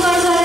快乐